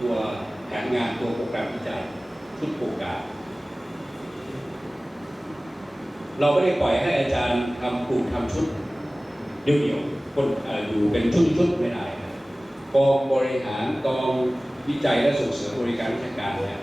ตัวแผนงานตัวโปรแกรมวิจัยชุดโครงการ เราไม่ได้ปล่อยให้อาจารย์ทำกลุ่มทำชุดเดี่ยวๆคนออยู่เป็นชุดๆไม่ได้กองบริหารกองวิจัยและส่งเสริมบริการวิชาการเนี่ย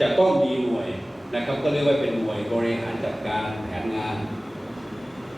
จะต้องมีหน่วยนะครับ ก็เรียกว่าเป็นหน่วยบริหารจัดการแผนงาน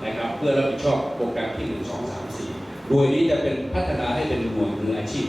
นะครับ เพื่อรับผิดชอบโปรแกรมที่ 1 2 3 4โดยนี้จะเป็นพัฒนาให้เป็นหน่วยมืออาชีพ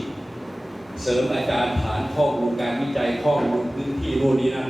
เสริมอาจารย์ฐานข้อมูลการวิจัยข้อมูลพื้นที่โน่นนี้นะ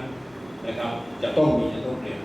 นะครับ จะต้องมีจะต้องเรียน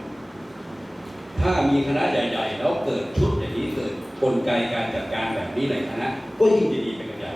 ถ้ามีคณะใหญ่ ๆ แล้วเกิดชุดอย่างนี้เกิดกลไกการจัดการแบบนี้ในคณะก็ยิ่งจะดีเป็นกันใหญ่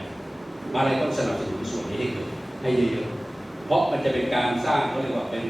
มาอะไรต้องสนับสนุนส่วนนี้ให้เกิดให้เยอะๆเพราะมันจะเป็นการสร้างเขาเรียกว่าเป็น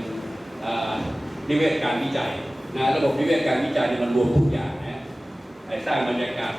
นิเวศการวิจัยนะระบบนิเวศการวิจัยเนี่ยมันรวมทุกอย่างนะไอ้สร้างบรรยากาศ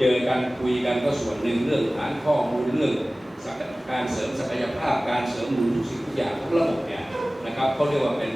เจอกันคุยกันก็ส่วนหนึ่งเรื่องฐานข้อมูลเรื่อง การเสริมศักยภาพ การเสริมหนุนทุกสิ่งทุกอย่างทุกระบบเนี่ยนะครับเขาเรียกว่าเป็น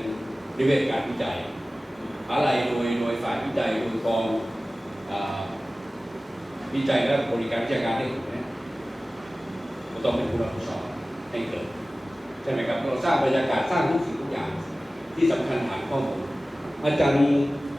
นิเวศการวิจัย อะไรโดยโดยฝ่ายวิจัยโดยกองวิจัยและบริการวิชาการได้ถูกไหมก็ต้องเป็นผู้รับผิดชอบให้เกิดใช่ไหมครับเราสร้างบรรยากาศสร้างทุกสิ่งทุกอย่างที่สำคัญฐานข้อมูลอาจารย์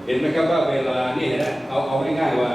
เห็นไหมครับว่าเวลานี่เห็นไหมเอาเอาง่ายๆว่า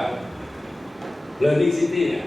Learning City เนี่ย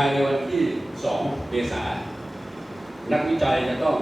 ายในวันที่ 2 เมษายนนักวิจัยจะต้อง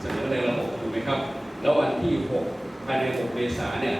เสนอในระบบถูกไหมครับ แล้ววันที่ 6 ภายใน 6 เมษายนเนี่ย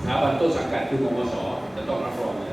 สถาบันต้นสังกัดคือกมสจะต้องรับรองเลย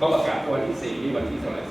ก็ประกาศวันที่ 4 นี่วันที่เท่าไหร่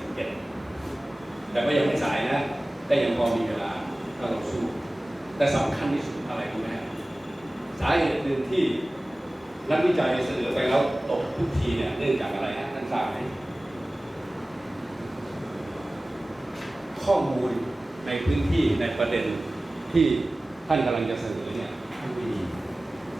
17 แต่ก็ยังไม่สายนะ แต่ยังพอมีเวลาถ้าเราสู้ แต่สำคัญที่สุดอะไรรู้ไหมสาเหตุหนึ่งที่นักวิจัยเสนอไปแล้วตกทุกทีเนี่ยเนื่องจากอะไรฮะท่านทราบไหม ข้อมูลในพื้นที่ในประเด็นที่ท่านกำลังจะเสนอเนี่ยท่านไม่มี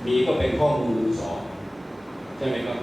มีก็เป็นข้อมูลมือสองใช่ไหมครับ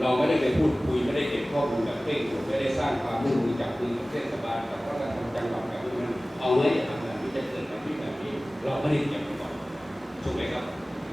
เราไม่ได้ไปพูดคุยไม่ได้เก็บข้อมูลแบบเร่งด่วนไม่ได้สร้างความร่วมมือจากมือกับเทศบาลกับรัฐจังหวัดแบบนี้นเอาไว้จะทำแบบนี้จะเกิดแบบนี้แบบนี้ เราไม่ได้เก็บไปก่อนถูกไหมครับ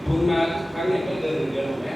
ทุนมาครั้งเนี่ยไม่เกินหนึ่งเดือนถูกไหม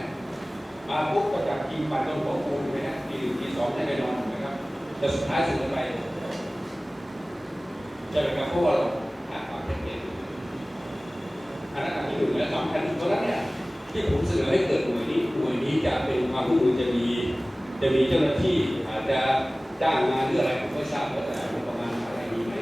มาปุ๊บก็จากกินปันต้นของคูถูกไหมฮะปีหนึ่งปีสองให้ไปนอนถูกไหมครับแต่สุดท้ายสุดไป ใช่ไหมครับเพราะว่าเราหาความชัดเจนอันนั้นอันที่หนึ่งและสำคัญที่สุดเพราะนั้นเนี่ยที่ผมเสนอให้เกิดหน่วยนี้หน่วยนี้จะเป็นความร่วมมือจะมีจะมีเจ้าหน้าที่อาจจะจ้างงานหรืออะไรผมไม่ทราบว่าแต่งบประมาณอะไรมีไหม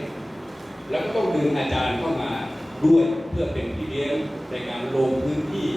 แล้วก็ต้องดึงอาจารย์เข้ามาด้วยเพื่อเป็นพี่เลี้ยงในการลงพื้นที่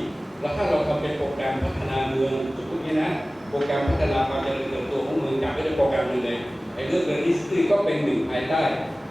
แล้วถ้าเราทำเป็นโปรแกรมพัฒนาเมืองสมมตินี้นะโปรแกรมพัฒนาความเจริญเติบโตของเมืองจากไม่ได้โปรแกรมหนึ่งเลยไอ้เรื่องเรื่องนี้ก็เป็นหนึ่งภายใต้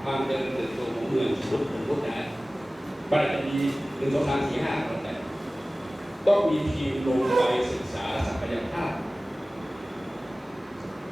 ความเจริญเติบโตของเมืองสมมติสมมตินะบัตรดีหนึ่งสองสามสี่ห้าก็แต่ต้องมีทีมลงไปศึกษาศักยภาพ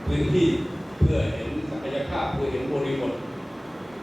พื้นที่เพื่อเห็นศักยภาพเพื่อเห็นบริบท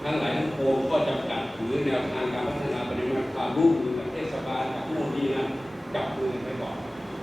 ทั้งหลายทั้งปวงข้อจำกัดหรือแนวทางการพัฒนาปริมาณความร่วมมือกับเทศบาลกับผู้ดีนะจับมือไปก่อน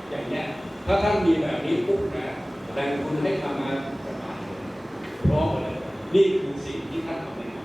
อย่างเนี้ยถ้าท่านมีแบบนี้ปุ๊บนะแรงคุณให้ทำงานสบายเพร้อมเลยนี่คือสิ่งที่ท่านทำไม่ได้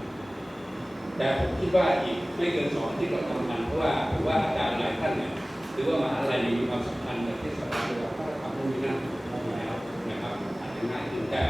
แต่ผมคิดว่าอีกไม่เกินสองอาที่เราทำมันเพราะว่าผมว่าอาจารย์หลายท่านเนี่ยหรือว่ามหาลัยมีความสัมพันธ์กับเทศบาลหรือว่าทำพวกนี้นะมองแล้วนะครับอาจจะง่ายขึ้นแต่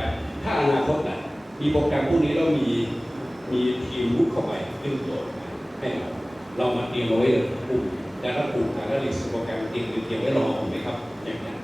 ถ้าอนาคตน่ะมีโปรแกรมพวกนี้แล้วมีมีทีมลุกเข้าไปดึงโจทย์มาให้เราเรามาเตรียมเอาไว้เลยกลุ่มแต่ถ้ากลุ่มแต่ละลิสต์โปรแกรมเตรียมเตรียมไว้รอผมไหมครับอย่างนี้น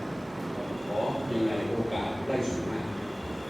ขอยังไงโอกาสได้สูงมาก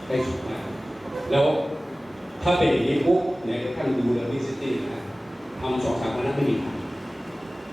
ได้สูงมากแล้ว ถ้าเป็นอย่างนี้ปุ๊บเนี่ยท่านดูเรื่องวิสิตี้นะทำสองสามคณะไม่มีทาง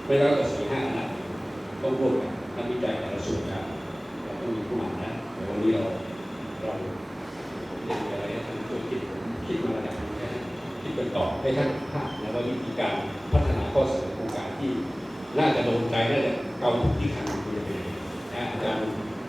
ไม่แล้ก็สี่ห้านะต้องร่วมกันนักวิจัยแต่ละส่วนกันเราต้องมีผู้นำนะแต่วันนี้เราเราเรียนอะไรให้ท่านช่วยคิดผมคิดมาระดับนึงนะคิดเป็นต่อให้ท่านภาพแล้วว่าวิธีการพัฒนาข้อเสนอโครงการที่น่าจะโดนใจน่าจะเกาถูกที่ขันคุณจะเป็นยังไงนะอาจารย์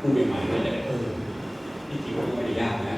ผู้ใหม่ๆน่าจะได้เออที่จริงมันไม่ได้ยากนะ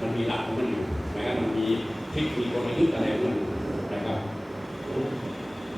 มันมีหลักของมันอยู่ นะมันมีทริคมีกลยุทธ์อะไรของมันอยู่นะครับ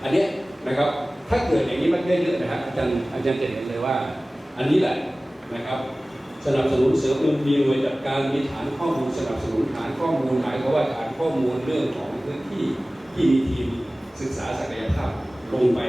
อันนี้นะครับ ถ้าเกิดอย่างนี้มันได้เยอะนะครับอาจารย์อาจารย์เจ็ดเห็นเลยว่า อันนี้แหละนะครับ สนับสนุนเสริมมีหน่วยจัดการมีฐานข้อมูลสนับสนุนฐานข้อมูลหมายความว่าฐานข้อมูลเรื่องของพื้นที่ที่มีทีมศึกษาศักยภาพลงไป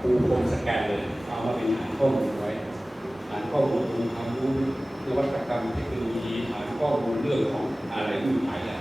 ปูพรมสแกนเลยเอามาเป็นฐานข้อมูลไว้ฐานข้อมูลองค์ความรู้นวัตกรรมเทคโนโลยีฐานข้อมูลเรื่องของ อะไรที่มีหลายแหล่ง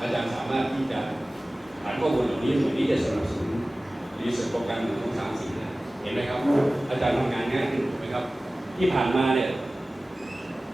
อาอาจารย์สามารถที่จะฐานข้อมูลเหล่านี้หน่วยนี้จะสนับสนุนรีเสิร์ชโปรแกรมหนึ่งสองสามสี่ห้าเห็นไหมครับ อาจารย์ทำงานง่ายขึ้นถูกไหมครับ ที่ผ่านมาเนี่ย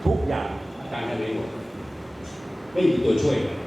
ทุกอย่างอาจารย์ทำเองหมดไม่มีตัวช่วยเลย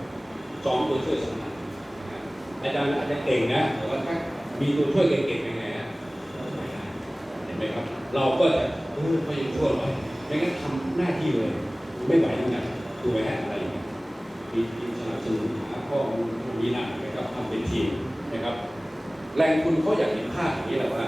สองตัวช่วยสำคัญอาจารย์อาจจะเก่งนะแต่ว่าถ้ามีตัวช่วยเก่งๆยังไงฮะเห็นไหมครับ เราก็จะเออไปยังช่วยหน่อยไม่งั้นทำหน้าที่เลย ไม่ไหวทั้งนั้นถูกไหมฮะ ข้อมูลมีหน้านะครับทำเป็นทีมนะครับแรงคุณเขาอยากเห็นภาพอย่างนี้แหละว่า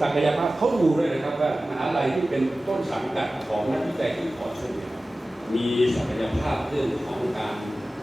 ศักยภาพเขาดูด้วยนะครับว่ามหาลัยที่เป็นต้นสังกัดของนักวิจัยที่ขอชมเนี่ยมีศักยภาพเรื่องของการ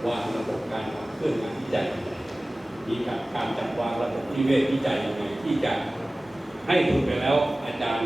วางระบบการขับเคลื่อนงานวิจัยมีการการจัดวางระบบนิเวศวิจัยยังไงที่จะให้ทุนไปแล้ว อาจารย์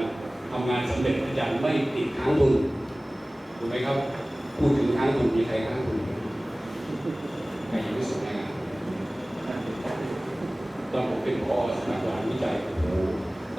ทำงานสำเร็จอาจารย์ไม่ติดค้างทุนถูกไหมครับพูดถึงค้างทุนมีใครค้างทุนไหมใครยังไม่ส่งรายงาน ตอนผมเป็นพอสำนักงานวิจัย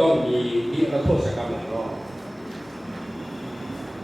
ต้องมีนิรโทษกรรมหลายรอบ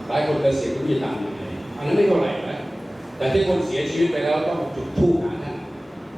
หลายคนเกษียณก็มีตามมาเลยอันนั้นไม่เท่าไหร่นะแต่ที่คนเสียชีวิตไปแล้วต้องจุดธูปหาท่าน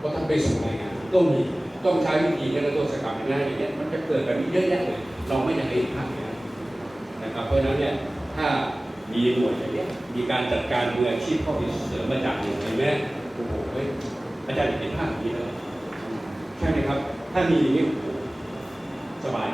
ก็ท่านไปส่งรายงานก็มีต้องใช้วิธีนิรโทษกรรมนะอย่างเงี้ยมันจะเกิดแบบนี้เยอะแยะเลยเราไม่อยากให้ภาพอย่างนั้นะครับเพราะฉะนั้นเนี่ยถ้ามีหน่วยอย่างเงี้ยมีการจัดการมืออาชีพเข้าไปเสริมาจากอย่างไรแม่โอ้โหอาจารย์อยากเห็นภาพอย่างนี้เลย ใช่ไหมครับ ถ้ามีอย่างนี้สบาย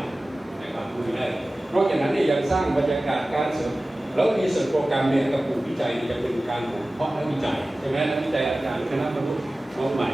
นะครับคุยได้นอกจากนั้นเนี่ยยังสร้างบรรยากาศการเสริมแล้วมีเสริมโปรแกรมเนี่ยกับกลุ่มวิจัยจะเป็นการเพาะนักวิจัยใช่ไหมนักวิจัยอาจารย์คณะมนุษย์น้องใหม่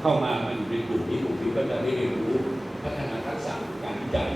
เข้ามามันอยู่ในกลุ่มนี้กลุ่มนี้ก็จะได้เรียนรู้พัฒนาทักษะการวิจัย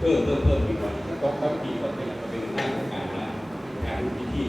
เพิ่มเพิ่มเพิ่มอีกหน่อยถ้าต้องทั้งปีก็เป็นเป็นหน้าของการงานงานพิธี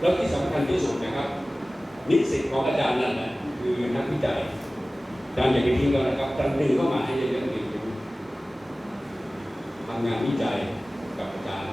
แล้วที่สำคัญที่สุดนะครับ นิสิตของอาจารย์นั่นแหละคือนักวิจัย อาจารย์อย่าไปทิ้งกันนะครับอาจารย์ดึงเข้ามาให้เยอะๆเลยทำงานวิจัยกับอาจารย์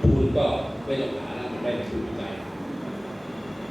ทุนก็ไม่ต้องหาแล้วมันได้ทุนวิจัย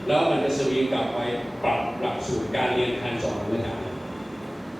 แล้วมันจะสวีกลับไปปรับหลักสูตรการเรียนการสอนของอาจารย์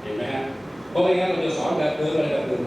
เห็นไหมฮะเพราะไม่งั้นเราจะสอนแบบเดิมอะไรแบบเดิม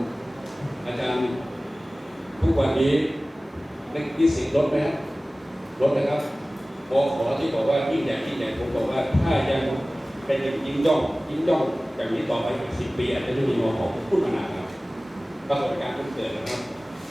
อาจารย์ทุกวันนี้นักนิสิตลดไหมฮะลดนะครับพอขอที่บอกว่ายิ่งใหญ่ยิ่งใหญ่ผมบอกว่าถ้ายั เป็นอย่างยิ่งย่องยิ่งย่องแบบนี้ต่อไปอีกสิบปีอาจจะไม่มีมอของพูดมานานแล้วปรากฏการณ์ที่เกิดนะครับ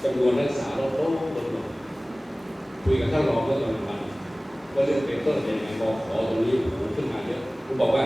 จำนวนนักศึกษาลดลงลดลงคุยกับท่านรองเมื่อตอนวันว่าเรื่องเปเปอร์เป็นยังไงบอขอตรงนี้โอ้ขึ้นมาเยอะผมบอกว่า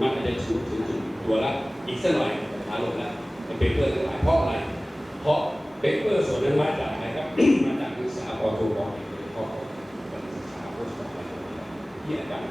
มันอาจจะถึงถึงจุดตัวละอีกสักหน่อยขาลงแล้วไอ้เปเปอร์ทั้งหลายเพราะอะไร เพราะเปเปอร์ส่วนนั้นมาจากอะไรครับมาจากนักศึกษาปอโทปอเอกเลยข้อของนักศึกษาโพสต์ที่อาจารย์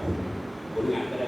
ผลงานก็ไ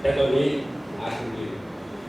แต่ตอนนี้หาทุนเรียน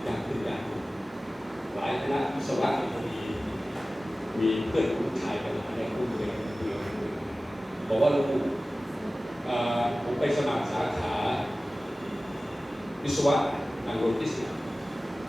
ยากขึ้นยากขึ้นหลายคณะวิศวะก็มีมีเพื่อนผู้ชายกันหลายคู่เคยคุยกันบอกว่าลูกผมไปสมัครสาขาวิศวะทางโลจิสติกส์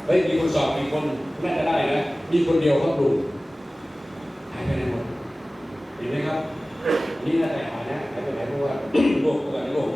เฮ้ยมีคนสอบมีคนน่าจะได้นะ มีคนเดียวเขาดูหายไปไหนหมดเห็นไหมครับ นี่น่าจะหายนะหายไปไหนเพราะว่าโลกกันโลก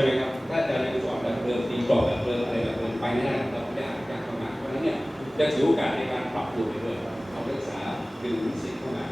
ช่ไหมครับถ้าอาจารย์ยังสอนแบบเดิมตีกรอบแบบเดิมอะไรแบบเดิมไปไม่ได้เราไม่ได้อ่านการทำงานเพราะฉะนั้นเนี่ยจะถือโอกาสในการปรับตัวไปด้วยเอานักศึกษาดึงนิสิตเข้ามา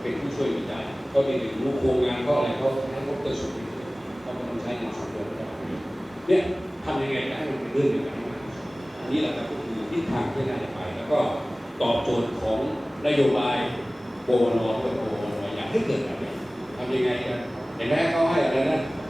เป็นผู้ช่วยวิจัยก็มีถึงรู้โครงงานเขาอะไรเขาให้เขาเกิดสุดเขาไม่ต้องใช้งานส่วนตัวได้เนี่ยทำยังไงจะให้มันเป็นเรื่องเดียวกันให้มากที่สุดอันนี้แหละครับก็คือทิศทางที่น่าจะไป แล้วก็ตอบโจทย์ของนโยบายโปรนอด้วยโปรนออยากให้เกิดแบบนี้ทำยังไงกัน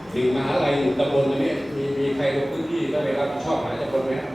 นะถึงมหาลัยหนึ่งตำบลอันนี้มีมีใครลงพื้นที่ได้ไปรับผิดชอบหาตำบลไหมครับ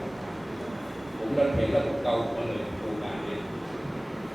ผมรับเห็นแล้วผมเกาหัวเลยโครงการนี้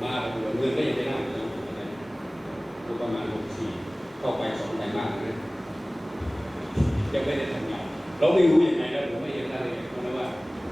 มาดูเงินก็ยังไม่ได้เลยดูประมาณหกสี่เข้าไปสองไตรมาสนะยังไม่ได้ทำงานเราไม่รู้ยังไงนะผมไม่เห็นอะไรเลยเพราะว่า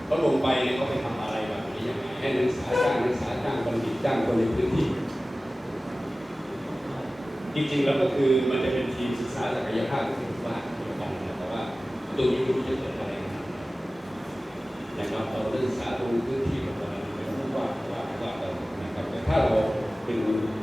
เขาลงไปเนี่ยเขาไปทำอะไรแบบนี้ยังไงให้นักศึกษาจ้างนักศึกษาจ้างบัณฑิตจ้างคนในพื้นที่จริงๆแล้วก็คือมันจะเป็นทีมศึกษาศักยภาพ ตรงนี้ไม่รู้จะเกิดอะไรขึ้นนะครับเราได้ศึกษารงพื้นที่ของเราเป็นผู้ว่าว่าว่าเรานะครับแต่ถ้าเราเป็น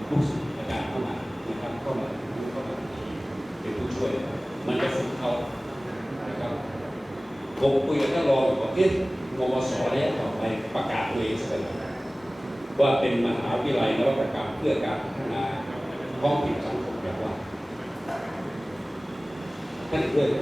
ลูกศิษย์อาจารย์เข้ามานะครับเข้ามาเข้ามาเป็นทีมเป็นผู้ช่วย มันจะฝึกเขานะครับผมคุยกับท่านรองบอกเอ๊ะมวสเนี่ยต่อไปประกาศตัวเองสักหน่อยว่าเป็นมหาวิทยาลัยนวัตกรรมเพื่อการพัฒนา ท้องถิ่นสังคมแบบว่า ท่านเห็นด้วยไหม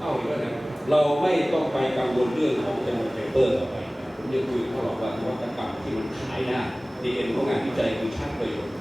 เอ้าเห็นด้วยนะเรา ไม่ต้องไปกังวลเรื่องของจำนวนเปเปอร์ต่อไปผมจะคุยกับเขาหรอกว่านวัตกรรมที่มันขายได้ดีเอ็นของงานวิจัยคือชาติประโยชน์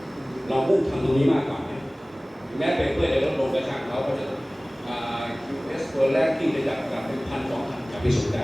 เรามุ่งทำตรงนี้มากกว่าแม้เปเปอร์จะลดลงกระช่างเขาก็จะอ่า US ตัวแรกที่จะจัดกับเป็นพันสองพันอย่าไปสนใจ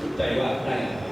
สนใจว่าได้อะไร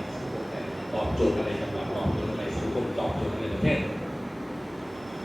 ตอบโจทย์อะไรจังหวัดตอบโจทย์อะไรสังคมตอบโจทย์อะไรประเทศ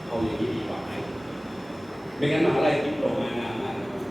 เอาอย่างนี้ดีกว่าไหมไม่งั้นมหาลัยคิดตรงมานานมากนะครับ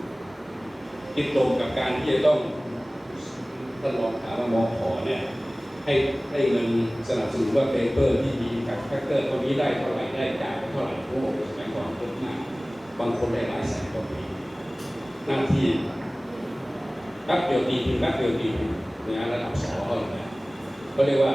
คิดตรงกับการที่จะต้องท่านรองถามว่ามอขอเนี่ยให้ให้เงินสนับสนุนว่าเปเปอร์ที่ดีกับแฟกเตอร์เท่านี้ได้เท่าไหร่ได้จ่ายเท่าไหร่โอ้โหสมัยก่อนเยอะมากบางคนได้หลายแสนกว่าปีหน้าที่แป๊บเดียวตีพิมพ์แป๊บเดียวตีนะระดับสองเขาเลยก็เรียกว่า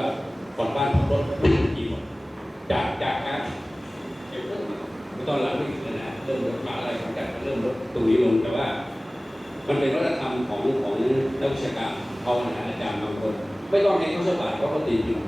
ก่อนบ้านขับรถกี่หมดจากจากการเก็บเรื่องไม่ตอนหลังไม่ถึงนะเริ่มลดมาอะไรของจากเริ่มลดตรงนี้ลงแต่ว่า มันเป็นวัฒนธรรมของของนักวิชาการเขานะอาจารย์บางคน ไม่ต้องให้เขาฉลาดเพราะเขาตีพิมพ์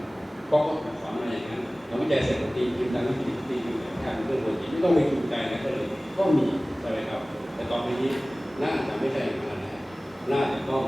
เพราะเขาสอนมาอย่างนั้นเราวิจัยเสร็จตีพิมพ์ทางวิธีตีพิมพ์ทางเรื่องปกติไม่ต้องไปจูงใจนะก็เลยก็มีใช่ไหมครับ แต่ตอนนี้น่าจะไม่ใช่อย่างนั้นนะน่าจะต้อง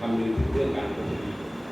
คำนึงถึงเรื่องการปฏิต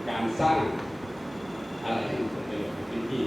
การสร้างอะไรให้มันเกิดประโยชน์ในพื้นที่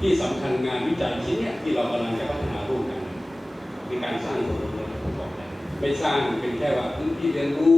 ที่สำคัญงานวิจัยชิ้นเนี้ยที่เรากำลังจะพัฒนาร่วมกันในการสร้างตัวตน ไม่สร้างเป็นแค่ว่าพื้นที่เรียนรู้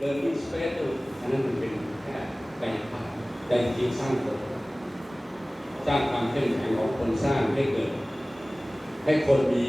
learning space อันนั้นมันเป็นแค่กายภาพแต่จริงๆสร้างตัวตนสร้างความเข้มแข็งของคนสร้างให้เกิด ให้คนมี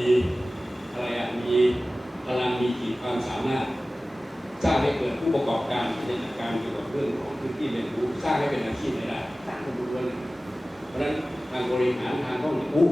อะไรอะมีพลังมีขีดความสามารถสร้างให้เกิดผู้ประกอบการในจัดการเกี่ยวกับเรื่องของพื้นที่เรียนรู้สร้างให้เป็นอาชีพได้สร้างคนรู้เลยเพราะฉะนั้นทางบริหารทางต้องอู้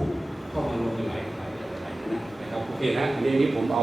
เข้ามาลงในหลายหลายหลายนะนะครับโอเคนะอันนี้ผมเอา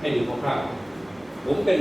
ให้ดูคร่าวๆผมเป็น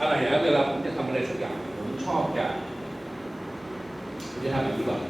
อะไรนะเวลาผมจะทำอะไรสักอย่าง ผมชอบจะผมจะทำแบบนี้ก่อน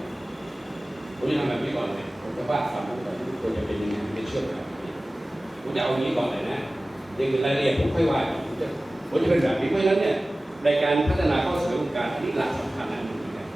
ผมจะทำแบบนี้ก่อนเลยผมจะวาดฝันว่าแบบนี้ควรจะเป็นยังไงเป็นเชื่อมแบบนี้ผมจะเอาอย่างนี้ก่อนเลยนะยังรายละเอียดผมค่อยวาดผมจะผมจะเป็นแบบนี้เพราะฉะนั้นเนี่ยในการพัฒนาข้อเสนอองค์การอันนี้หลักสำคัญอันหนึ่งนะ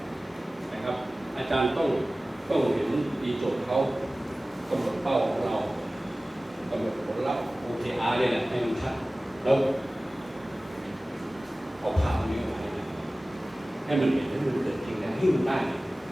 นะครับ อาจารย์ต้องต้องเห็นดีโจทย์เขากำหนดเป้าของเรา กำหนดผลลัพธ์ OKR เนี่ยแหละให้มันชัดแล้วเอาภาพตรงนี้ออกมาให้ให้มันเห็นให้มันเกิดจริงนะให้มันได้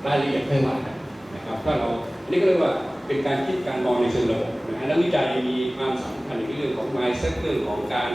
รายละเอียดค่อยว่ากนนะครับถ้าเราอันนี้ก็เรียกว่าเป็นการคิดการมองในเชิงระบบนะฮะนักวิจัยมีความสำคัญในเรื่องของ mindset เรื่องของการ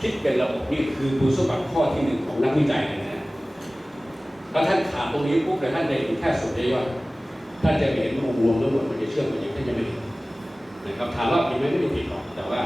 คิดเป็นระบบนี่คือคุณสมบัติข้อที่หนึ่งของนักวิจัยเลยนะถ้าท่านขาดตรงนี้ปุ๊บเลยท่านจะเห็นแค่สุดย่อยท่านจะเห็นองค์รวมทั้งหมดมันจะเชื่อมกันอย่างท่านจะไม่เห็น นะครับถามว่าผิดไหมไม่ได้ผิดหรอก แต่ว่า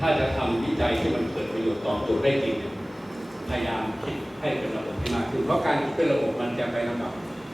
ถ้าจะทำวิจัยที่มันเกิดประโยชน์ต่อบโจทย์ได้จริงเนี่ยพยายามคิดให้เป็นระบบให้มากขึ้นเพราะการคิดเป็นระบบมันจะไปลำดับ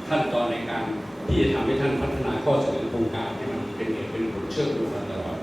ขั้นตอนในการที่จะทำให้ท่านพัฒนาข้อเสนอโครงการให้มันเป็นเหตุเป็นผลเชื่อมโยงกันตลอด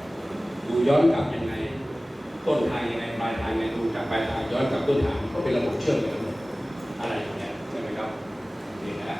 ดูย้อนกลับยังไงต้นทางยังไงปลายทางยังไงดูจากปลายทางย้อนกลับต้นทางก็เป็นระบบเชื่อมกันอะไรอย่างเงี้ยใช่ไหมครับ นี่นะ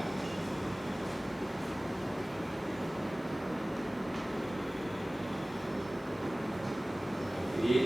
ทีนี้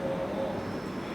อ๋อโอเค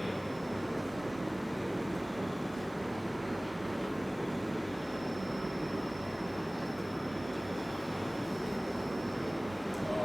อ๋อ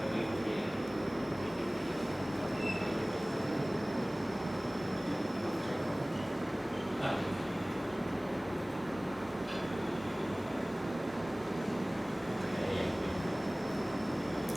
อันนี้โอเคอะ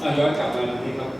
อะย้อนกลับมาตรงนี้ครับ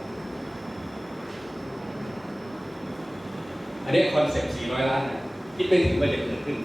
อันนี้คอนเซ็ปต์ 400 ล้านนะคิดไปถึงว่าจะเกิดขึ้น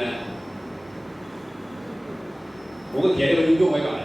นะผมก็เขียนให้มันยุ่งๆไว้ก่อน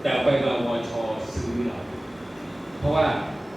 แต่เอาไปมาวชซื้อเราเพราะว่า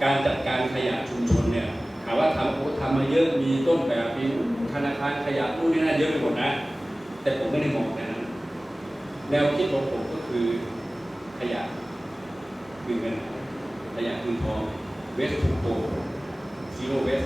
การจัดการขยะชุมชนเนี่ยถามว่าทำโอ้ทำมาเยอะมีต้นแบบมีธนาคารขยะนู่นนี่นั่นเยอะไปหมดนะ แต่ผมไม่ได้มองแค่นั้น แนวคิดของผมก็คือขยะคือเงินขยะคือทองเวสถูกโกซีโร่เวส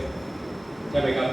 ใช่ไหมครับ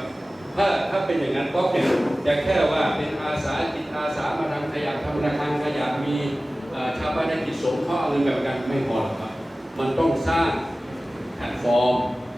ถ้าถ้าเป็นอย่างนั้นก็เป็นจะแค่ว่าเป็นอาสาจิตอาสามาทำขยะทำธนาคารขยะมีเอ่อชาวบ้านได้กิจ สงเคราะห์เอาเงินแบบประกันไม่พอหรอกครับ มันต้องสร้างแพลตฟอร์ม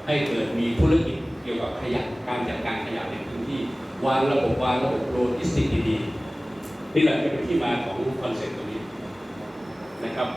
ให้เกิดมีธุรกิจเกี่ยวกับขยะการจัดการขยะในพื้นที่วางระบบวางระบบโลจิสติกส์ดีๆนี่แหละเป็นที่มาของคอนเซ็ปต์ตรงนี้นะครับ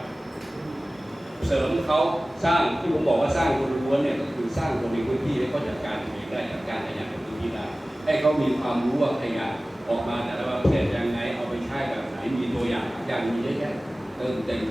เสริมเขาสร้างที่ผมบอกว่าสร้างคนล้วนเนี่ยก็คือสร้างคนในพื้นที่ให้เขาจัดการเองได้จัดการขยะในพื้นที่ได้ให้เขามีความรู้ว่าขยะออกมาแต่ละประเภทยังไงเอาไปใช้แบบไหนมีตัวอย่างอย่างมีเยอะแยะ เติมเต็ม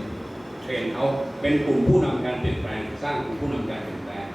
เทรนเขาเป็นกลุ่มผู้นำการเปลี่ยนแปลง สร้างกลุ่มผู้นำการเปลี่ยนแปลง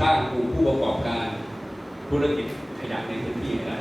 สร้างกลุ่มผู้ประกอบการธุรกิจขยะในพื้นที่ได้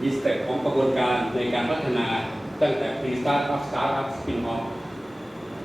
มีสเต็ปของกระบวนการในการพัฒนาตั้งแต่ pre start up start up spin off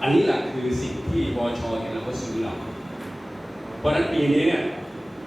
อันนี้แหละคือสิ่งที่บชเห็นแล้วก็ซื้อเราเพราะฉะนั้นปีนี้เนี่ย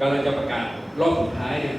กำลังจะประกาศรอบสุดท้ายเนี่ย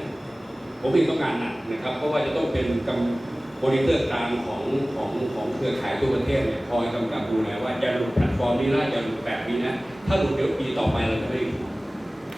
ผมเองต้องงานหนักนะครับ เพราะว่าจะต้องเป็นกำ บริเตอร์กลางของของของเครือข่ายทั่วประเทศเนี่ยคอยกำกับดูแลว่าจะหลุดแพลตฟอร์มนี้นะจะหลุดแบบนี้นะ ถ้าหลุดเดี๋ยวปีต่อไปเราจะไม่ได้ถู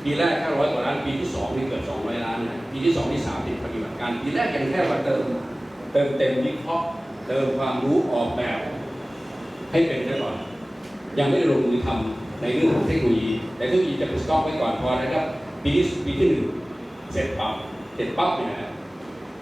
ปีแรกแค่ร้อยกว่าล้านปีที่สองนี่เกิดสองร้อยล้านนะปีที่สองที่สามติดปฏิบัติการปีแรกยังแค่ว่าเติมเติมเต็มวิเคราะห์เติมความรู้ออกแบบ ให้เป็นได้ก่อน ยังไม่ได้ลงมือทำในเรื่องของเทคโนโลยีแต่เทคโนโลยีจะเป็นสต็อกไว้ก่อนพอนะครับปีปีที่หนึ่งเสร็จปั๊บเสร็จปั๊บเนี่ย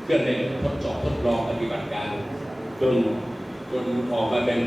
เครื่องเลยทดสอบทดลองปฏิบัติการ จนจนออกมาเป็น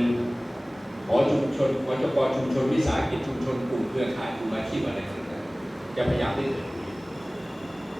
หอชุมชนหอจกชุมชนวิสาหกิจชุมชนกลุ่มเครือข่ายกลุ่มอาชีพอะไรต่างๆจะพยายามได้เกิด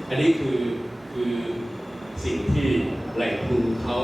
อันนี้คือคือสิ่งที่แหล่งทุนเขา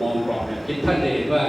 มองกรอบเนี่ยคิดท่านเห็นว่า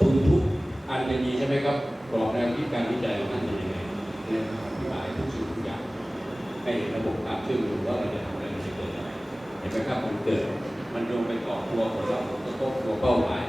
ทุนทุกอันจะมีใช่ไหมครับกรอบแนวคิดการวิจัยของท่านเป็นยังไงเนี่ยอธิบายทุกสิ่งทุกอย่างให้ระบบการเชื่อมโยงว่า ห็นไหมครับมันเกิด มันโยงไปต่อตัวผลลัพธ์ผลกระทบตัวเป้าหมาย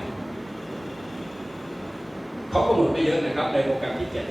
เขากำหนดไม่เยอะนะครับในโปรแกรมที่เจ็ด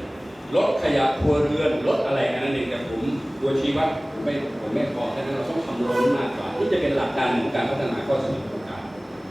ลดขยะครัวเรือน ลดอะไรกันนั่นเองแต่ผมตัวชี้วัดผมไม่ผมไม่พอแค่นั้นเราต้องทำล้นมากกว่านี่จะเป็นหลักการของการพัฒนาข้อเสนอโครงการ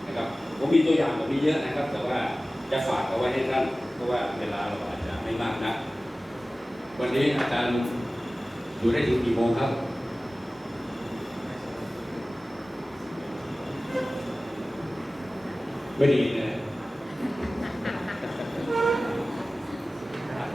นะครับผมมีตัวอย่างผมมีเยอะนะครับ แต่ว่าจะฝากเอาไว้ให้ท่านเพราะว่าเวลาเราอาจจะไม่มากนะวันนี้อาจารย์อยู่ได้ถึงกี่โมงครับ ไม่ดีนะ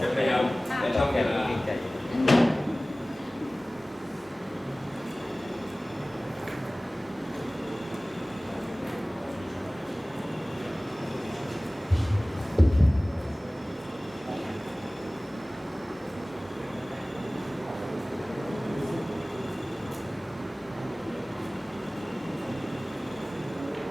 จะพยายามจะชอบเวลาอะ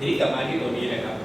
ทีนี้กลับมาที่ตัวนี้เลยครับ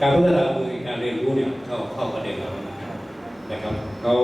การพัฒนามือการเรียนรู้เนี่ยเข้าเข้าประเด็นเราแล้วนะครับนะครับเขา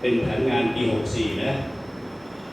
เป็นแผนงานปี64 นะ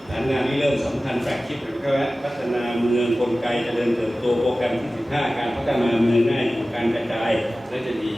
แผนงานนี้เริ่มสำคัญแฟกชิปนะครับว่าพัฒนาเมืองกลไกเจริญเติบโตโปรแกรมที่ 15 การพัฒนาเมืองง่ายของการกระจายและจะมี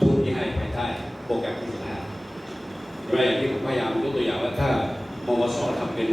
ทุนที่ให้ภายใต้โปรแกรมที่ 15ไม่อย่างที่ผมพยายามยกตัวอย่างว่าถ้ามวสทำเป็น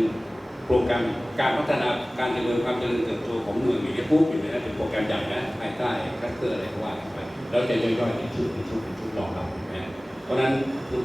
โปรแกรมการพัฒนาการเจริญความเจริญเติบโตของเมืองอย่างนี้ปุ๊บอยู่ในนั้นเป็นโปรแกรมใหญ่นะภายใต้คัสเตอร์อะไรก็ว่ากันไปแล้วจะย่อยๆเป็นชุดเป็นชุดเป็นชุดรองรับนะเพราะฉะนั้น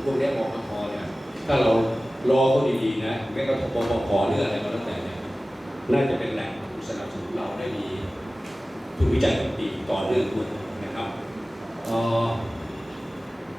พวกนี้มกทเนี่ยถ้าเรารอเขาดีๆนะแม้กระทั่งปปขหรืออะไรก็แล้วแต่เนี่ยน่าจะเป็นแหล่งสนับสนุนเราได้มีทุนวิจัยปีต่อเนื่องด้วยนะครับอ่อ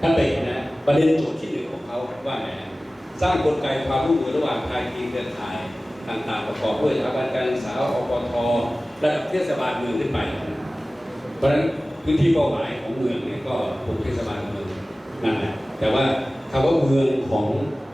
ท่านไปเห็นนะประเด็นโจทย์ที่หนึ่งของเขาว่าไงสร้างกลไกความร่วมมือระหว่างภาคีเครือข่าย ต่างๆประกอบด้วยสถาบันการศึกษาอปทระดับเทศบาลเมืองขึ้นไป เพราะฉะนั้นพื้นที่เป้าหมายของเมืองเนี่ยก็กลุ่มเทศบาลเมืองนั่นแหละแต่ว่าคำว่าเมืองของ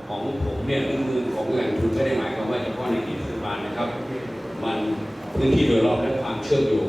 ของผมเนี่ยเมืองของแหล่งทุนไม่ได้หมายความว่าเฉพาะในเขตเทศบาลนะครับ มันพื้นที่โดยรอบและความเชื่อมโยง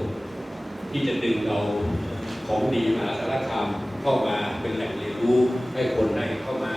ที่จะดึงเอาของดีมาสารคามเข้ามาเป็นแหล่งเรียนรู้ให้คนในเข้ามา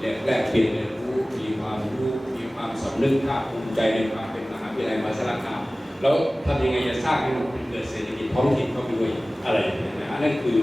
แลกแลกเปลี่ยนเรียนรู้มีความรู้มีความสำนึกภาคภู มิใจในความเป็นมหาวิทยาลัยมาสารคามแล้วทำยังไงจะสร้างให้มันเกิดเศรษฐกิจท้องถิ่นเข้าไปด้วยอะไรอย่างเงี้ยนะอันนั่นคือ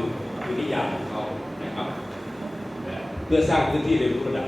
คือนิยามของเขานะครับเพื่อสร้างพื้นที่เรียนรู้ระดับ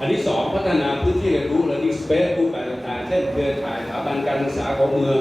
อันที่สองพัฒนาพื้นที่เรียนรู้ learning space รูปแบบต่างๆเช่นเครือข่ายสถาบันการศึกษาของเมือง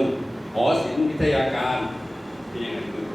หอศิลป์วิทยาการเป็นยังไงคือ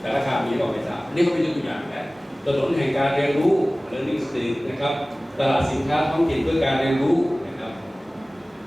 แต่ละคำนี้เราไม่ทราบนี่ก็เป็นตัวอย่างนะถนนแห่งการเรียนรู้ learning street นะครับ ตลาดสินค้าท้องถิ่นเพื่อการเรียนรู้นะครับ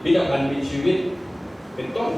พิพิธภัณฑ์มีชีวิตเป็นต้น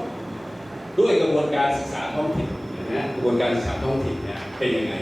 ด้วยกระบวนการศึกษาท้องถิ่นนะฮะกระบวนการศึกษาท้องถิ่นเนี่ยเป็นยังไง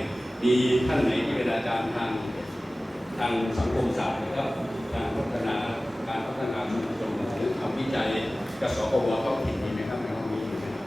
มีท่านไหนที่เป็นอาจารย์ทางทางสังคมศาสตร์นะครับการพัฒนาการพัฒนาชุมชนหรือทำวิจัยกสปวท้องถิ่นมีไหมครับในห้องนี้มีไหมครับ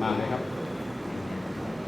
มาไหมครับ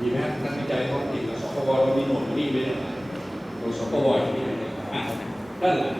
มีไหมครับนักวิจัยท้องถิ่นกับสปวเรามีหน่วยนี่ไหมเนี่ยหน่วยสปวที่นี่ไหมอ่ะนั่นหละ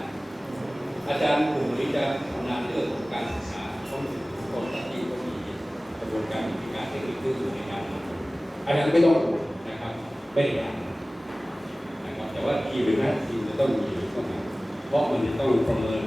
อาจารย์กลุ่มนี้จะทำงานเรื่องของการศึกษาท้องถิ่นคนที่ก็มีกระบวนการวิธีการเทคนิคเครื่องมือในการอันนั้นไม่ต้องห่วนะครับไม่ได้ยากนะครับแต่ว่าทีมน้าทีมจะต้องมีเข้ามาเพราะมันจะต้องประเมิน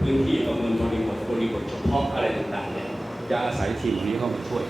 พื้นที่ประเมินบริบทบริบทเฉพาะอะไรต่างๆเนี่ยจะอาศัยทีมนี้เข้ามาช่วย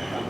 นะครับ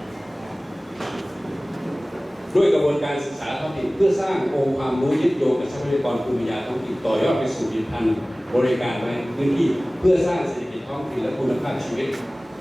ด้วยกระบวนการศึกษาท้องถิ่นเพื่อสร้างองค์ความรู้ยึดโยงกับทรัพยากรภูมิปัญญาท้องถิ่นต่อยอดไปสู่ผลิตภัณฑ์บริการในพื้นที่เพื่อสร้างเศรษฐกิจท้องถิ่นและคุณภาพชีวิต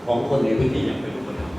ของคนในพื้นที่อย่างเป็นรูปธรรม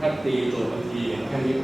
ถ้าตีโจทย์บางทีแค่นี้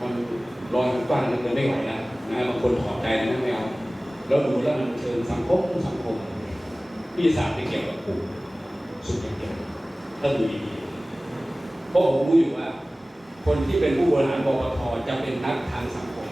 มันลอยกว้างเหลยเกินไม่ไหวนะนะบางคนถอดใจนะไม่เอาแล้วดูแล้วมันเชิงสังคมสังคมวิทยาศาสตร์ที่เกี่ยวกับกลุ่มสุดอย่างเดียวถ้าดูดีๆเพราะผมรู้อยู่ว่า คนที่เป็นผู้บริหารบกทจะเป็นนักทางสังคม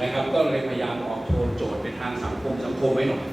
นะครับก็เลยพยายามออกโทนโจทย์เป็นทางสังคมสังคมไว้หน่อย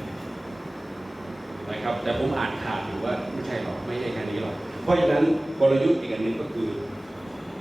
นะครับแต่ผมอ่านข่าวอยู่ว่าไม่ใช่หรอกไม่ใช่แค่นี้หรอกเพราะฉะนั้นกลยุทธ์อีกอันหนึ่งก็คือ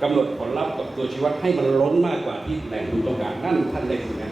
กำหนดผลลัพธ์กับตัวชีวัดให้มันล้นมากกว่าที่แหล่งทุนต้องการนั่นท่านได้ถึงนะ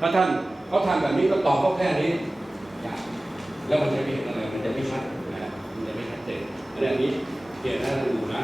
ถ้าท่านเขาทำแบบนี้ก็ตอบเขาแค่นี้ยากแล้วมันจะไม่เห็นอะไรมันจะไม่ชัดนะมันจะไม่ชัดเจนอันนี้เปลี่ยนหน้าดูนะ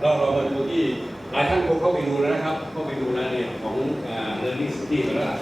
เราเรามาดูที่หลายท่านคงเข้าไปดูแล้วนะครับเข้าไปดูรายละเอียดของอ่า learning city มาแล้วล่ะ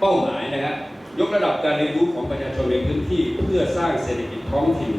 เป้าหมายนะครับยกระดับการเรียนรู้ของประชาชนในพื้นที่เพื่อสร้างเศรษฐกิจท้องถิ่น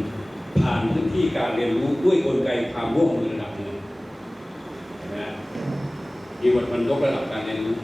ผ่านพื้นที่การเรียนรู้ด้วยกลไกความร่วมมือระดับหนึ่งนไหมฮะมีบทมันยกระดับการเรียนรู้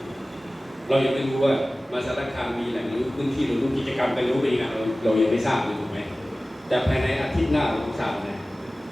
เรายังไม่รู้ว่ามาสารคามมีแหล่งรู้พื้นที่เรียนรู้กิจกรรมการรู้เป็นยังไงเราเรายังไม่ทราบเลย แต่ภายในอาทิตย์หน้าเราต้องทราบนะ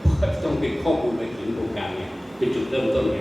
เพราะต้องเป็นข้อมูลไปถึงโครงการเนี่ยเป็นจุดเริ่มต้นไง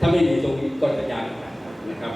ถ้าไม่มีตรงนี้ก็จะยากนะครับ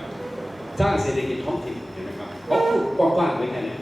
สร้างเศรษฐกิจท้องถิ่นเห็นไหมครับเขาพูดกว้างๆไว้แค่นี้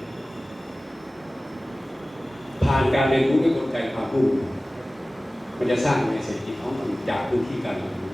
ผ่านการเรียนรู้ด้วยกลไกความรู้มันจะสร้างในเศรษฐกิจท้องถิ่นจากพื้นที่การเรียนรู้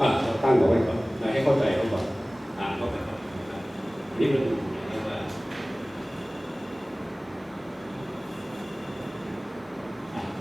อะเราตั้งเอาไว้ก่อนให้เข้าใจเขาก่อนอ่านเข้าไปก่อนนะครับนี่มันดูนะครับว่า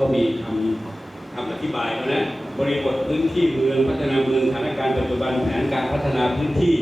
อะเขามีคำคำอธิบายแล้วนะ บริบทพื้นที่เมืองพัฒนาเมืองสถานการณ์ปัจจุบันแผนการพัฒนาพื้นที่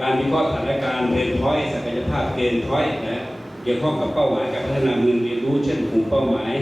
การวิเคราะห์สถานการณ์เรนพอยศักยภาพเกณฑ์พอยนะเกี่ยวข้องกับเป้าหมายการพัฒนาเมืองเรียนรู้เช่นกลุ่มเป้าหมาย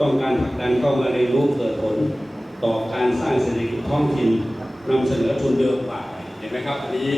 ต้องการผลักดันเข้ามาเรียนรู้เกิดผล ต่อการสร้างเศรษฐกิจท้องถิ่นนำเสนอทุนเดิมฝ่ายเห็นไหมครับอันนี้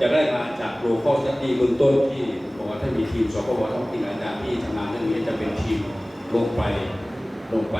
จะได้มาจากโลคอลสตี้เบื้องต้นที่บอกว่าถ้ามีทีมสปวท้องถิ่นอาจารย์ที่ทำงานเรื่องนี้จะเป็นทีมลงไป ลงไป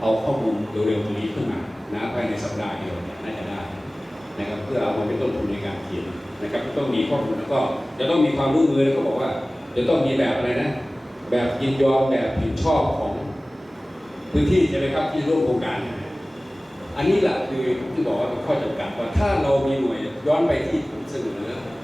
เอาข้อมูลเร็วๆตรงนี้ขึ้นมานะภายในสัปดาห์เดียวเนี่ยน่าจะได้นะครับเพื่อเอามาเป็นต้นทุนในการเขียนนะครับต้องมีข้อมูลแล้วก็จะต้องมีความร่วมมือแล้วก็บอกว่าจะต้องมีแบบอะไรนะ แบบยินยอมแบบเห็นชอบของพื้นที่ใช่ไหมครับที่ร่วมโครงการ อันนี้แหละคือที่บอกว่าเป็นข้อจำกัดว่าถ้าเรามีหน่วยย้อนไปที่ผมเสนอ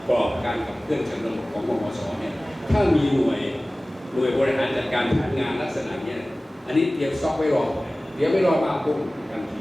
กรอบการกับเคลื่อนเชิงระบบของมมสเนี่ยถ้ามีหน่วยหน่วยบริหารจัดการแผนงานลักษณะเนี้ย อันนี้เตรียมสต็อกไว้รอเดี๋ยวไม่รอมาปุ๊บทันที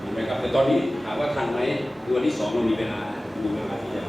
เห็นไหมครับ แต่ตอนนี้ถามว่าทันไหมคือวันที่สองเรามีเวลามีเวลาที่จะ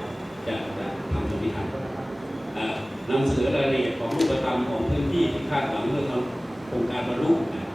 จะจะทำตรงนี้ทันนำเสนอรายละเอียดของรูปธรรมของพื้นที่ที่คาดหวังเพื่อทำโครงการบรรลุนะ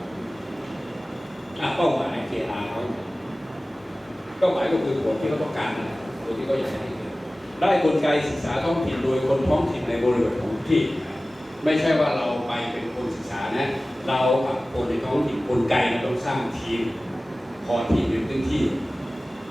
อะเป้าหมาย KR เขาเป้าหมายก็คือผลที่เขาต้องการผลที่เขาอยากให้เกิดได้กลไกศึกษาท้องถิ่นโดยคนท้องถิ่นในบริบทของที่ ไม่ใช่ว่าเราไปเป็นคนศึกษานะ เรากับคนในท้องถิ่นกลไกเราต้องสร้างทีมพอที่เป็นพื้นที่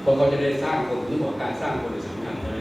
เพราะเขาจะได้สร้างคนที่บอกการสร้างคนในสำคัญใช่ไหม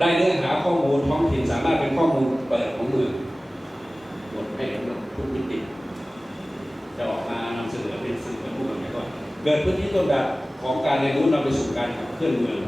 ได้เนื้อหาข้อมูลท้องถิ่นสามารถเป็นข้อมูลเปิดของเมืองหมดให้ทุกมิติจะออกมานำเสนอเป็นสื่อผู้กำกับก่อนเกิดพื้นที่ต้นแบบของการเรียนรู้นำไปสู่การขับเคลื่อนเมือง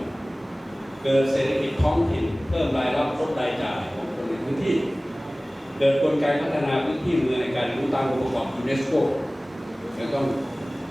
เกิดเศรษฐกิจท้องถิ่นเพิ่มรายรับลดรายจ่ายของคนในพื้นที่ เกิดกลไกพัฒนาพื้นที่เมืองในการเรียนรู้ตามองค์ประกอบยูเนสโกเราต้อง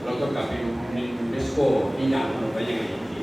เราต้องกลับไปดูในยูเนสโกที่อย่างมันไว้ยังไงอีกที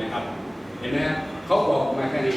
นะครับ เห็นไหมฮะเขาบอกมาแค่นี้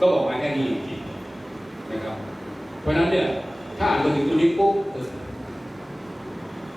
ก็บอกมาแค่นี้จริงๆนะครับ เพราะฉะนั้นเนี่ยถ้าอ่านมาถึงตรงนี้ปุ๊บเออ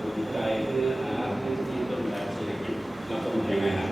สนใจเนื้อหาพื้นที่ต้นแบบเศรษฐกิจเราต้องทำยังไงฮะ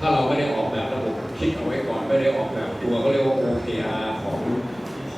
ถ้าเราไม่ได้ออกแบบระบบคิดเอาไว้ก่อนไม่ได้ออกแบบตัวก็เรียกว่า OKR ของ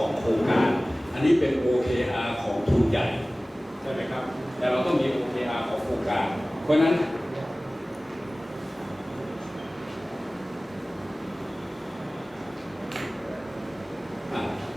ของโครงการ อันนี้เป็น OKR ของทุนใหญ่ใช่ไหมครับ แต่เราต้องมี OKR ของโครงการ เพราะนั้น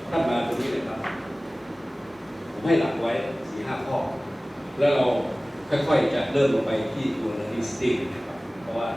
ท่านมาตรงนี้เลยครับ ผมให้หลักไว้สี่ห้าข้อ แล้วเราค่อยๆจะเริ่มลงไปที่ตัว learning style นะครับ เพราะว่า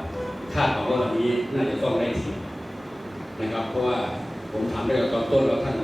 คาดหวังว่าวันนี้น่าจะต้องได้ทีนะครับ เพราะว่าผมถามไปตอนต้นแล้วท่าน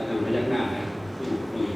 ะลุย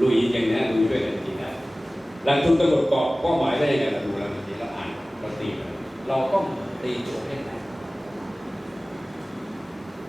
ลุยอย่างนี้ลุยด้วยกันจริงได้ หลังทุนกำหนดกรอบเป้าหมายได้ยังไงเราดูแล้วเมื่อกี้เราอ่านเราตีเราต้องตีโจทย์ให้ได้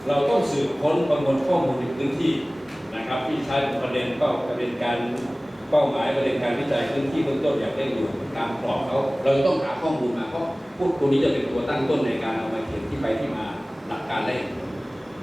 เราต้องสืบค้นประมวลข้อมูลในพื้นที่นะครับ ที่ใช้เป็นประเด็นเป้าประเด็นการเป้าหมายประเด็นการวิจัยพื้นที่เบื้องต้นอย่างเร่งด่วนตามกรอบเขาเราจะต้องหาข้อมูลมาเพราะพวกตัวนี้จะเป็นตัวตั้งต้นในการเอามาเขียนที่ไปที่มาหลักการแรก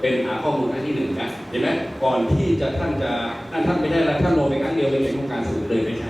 เป็นหาข้อมูลอันที่หนึ่งนะเห็นไหมก่อนที่จะท่านจะท่านท่านไม่ได้แล้วท่านลงไปครั้งเดียวเป็นเรื่องของการสนอเลยไม่ใช่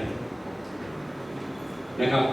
นะครับ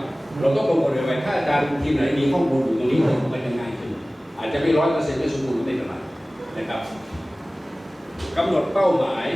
เราต้องประมวลไว้ถ้าอาจารย์ทีมไหนมีข้อมูลอยู่ตรงนี้ผมมันจะง่ายขึ้นอาจจะไม่ร้อยเปอร์เซ็นต์ไม่สมบูรณ์ไม่เป็นไรนะครับกำหนดเป้าหมาย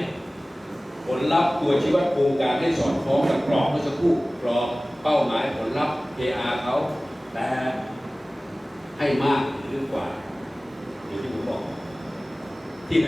ผลลัพธ์ตัวชี้วัดโครงการให้สอดคล้องกับกรอบเมื่อสักครู่กรอบเป้าหมายผลลัพธ์ PR เขาแต่ให้มากหรือกว่าอย่างที่ผมบอกที่ไหน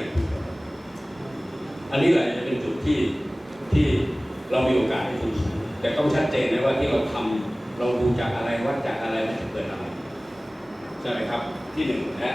อันนี้แหละจะเป็นจุดที่ที่เรามีโอกาสให้ทุนสูง แต่ต้องชัดเจนนะว่าที่เราทำเราดูจากอะไรวัดจากอะไรมันจะเกิดอะไรใช่ไหมครับที่หนึ่งนะ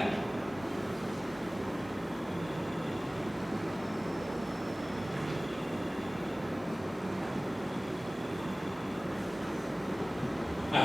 อะ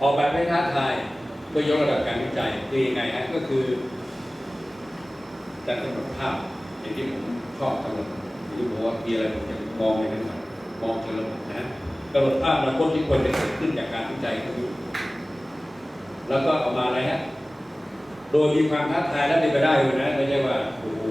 ออกแบบให้ท้าทายเพื่อยกระดับการวิจัยคือยังไงฮะก็คือการกำหนดภาพอย่างที่ผมชอบกำหนดอย่างที่บอกว่ามีอะไรผมจะมองในนั้นก่อน มองเชิงระบบนะกำหนดภาพอนาคตที่ควรจะเกิดขึ้นจากการวิจัยคือแล้วก็เอามาอะไรฮะโดยมีความท้าทายและเป็นไปได้เลยนะไม่ใช่ว่าโอ้โห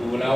ดูแล้ว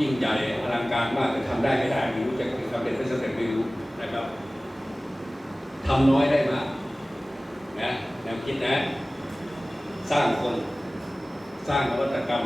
ยิ่งใหญ่อลังการมากแต่ทำได้ไม่ได้ไม่รู้จะทำเป็นไม่สำเร็จไม่รู้นะครับทำน้อยได้มากนะแนวคิดนะ สร้างคน สร้างนวัตกรรม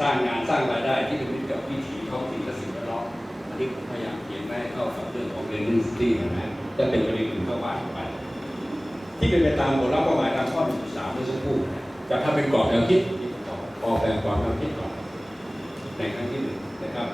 สร้างงานสร้างรายได้ที่เป็นมิตรกับวิถีท้องถิ่นและสิ่งแวดล้อมอันนี้ผมพยายาม ไว้ให้เข้ากับเรื่องของเรนนิสตี้นะจะเป็นประเด็นหนึ่งข้าว่าไป ที่เป็นไปตามผลลัพธ์เป้าหมายตามข้อ13เมื่อสักครู่จะทำเป็นกรอบแนวคิดก่อออกแบบกรอบแนวคิดก่อนในครั้งที่หนึ่งนะครับ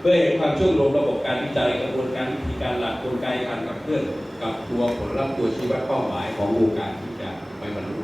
เพื่อเห็นความเชื่อมโยงระบบการวิจัยกระบวนการวิธีการหลักกลไกการกับเคลื่อนกับตัวผลลัพธ์ตัวชี้วัดเป้าหมายของวงการที่จะไปบรรลุ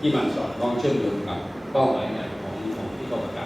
ที่มันสอดคล้องเชื่อมโยงกับเป้าหมายใหญ่ของของที่เขาประกาศในวการ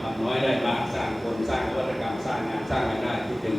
ทำน้อยได้มากสร้างคนสร้างวัฒกรรมสร้างงานสร้างรายได้ที่เป็น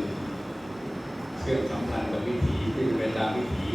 เครื่องสำคัญกับวิถีที่เป็นตามวิถี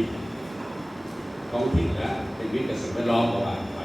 ท้องถิ่นและเป็นวิถีสิ่งแวดล้อมประมาณไป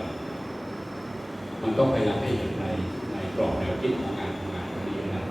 มันต้องพยายามให้เห็นในในกรอบแนวคิดของงานของงานนี้นะ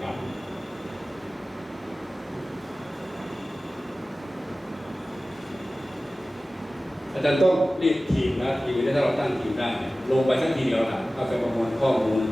ครับ อาจารย์ต้องรีบทีมนะทีมนี้ถ้าเราตั้งทีมได้ ลงไปสักทีเดียวนะเอาไปประมวลข้อมูล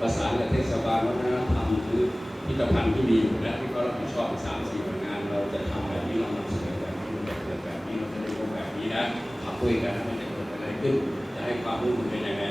ประสานกับเทศบาลวัฒนธรรมหรือพิพิธภัณฑ์ที่มีอยู่และที่เขารับผิดชอบสามสี่หน่วยงาน เราจะทำแบบนี้เรานำเสนอแบบนี้มันจะเกิดแบบนี้เราจะได้รู้แบบนี้นะขับคุยกันนะมันจะเกิดอะไรขึ้น จะให้ความร่วมมือเป็นยังไง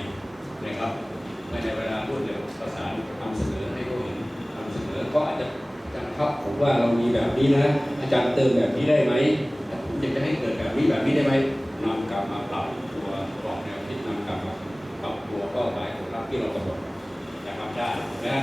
นะครับไม่ในเวลารวดเร็วประสานทำเสนอให้เขาเห็นทำเสนอก็อาจจะอาจารย์ครับผมว่าเรามีแบบนี้นะ อาจารย์เติมแบบนี้ได้ไหมผมอยากจะให้เกิดแบบนี้แบบนี้ได้ไหม มาปรับตัวกรอบแนวคิดนำกลับมาปรับตัวเป้าหมายผลลัพธ์ที่เรากำหนดนะครับได้นะ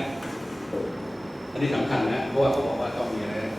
อันนี้สำคัญนะเพราะว่าเขาบอกว่าต้องมีอะไรนะ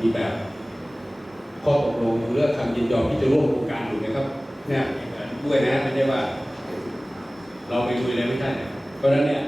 มีแบบข้อตกลงหรือคำยินยอมที่จะร่วมโครงการอยู่นะครับเนี่ยด้วยนะไม่ใช่ว่า เราไปคุยอะไรไม่ใช่เนี่ยเพราะฉะนั้นเนี่ย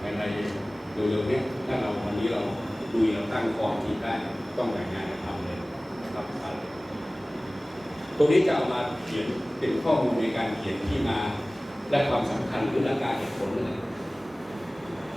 ภายในเร็วๆเนี่ยถ้าเราวันนี้เราดูเราตั้งกองทีมได้ต้องแบ่งงานกันทำเลยนะครับต รงนี้จะเอามาเขียนเป็นข้อมูลในการเขียนที่มา และความสำคัญหรือหลักการเหตุผลนั่นเอง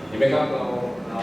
เห็นไหมครับเราเรา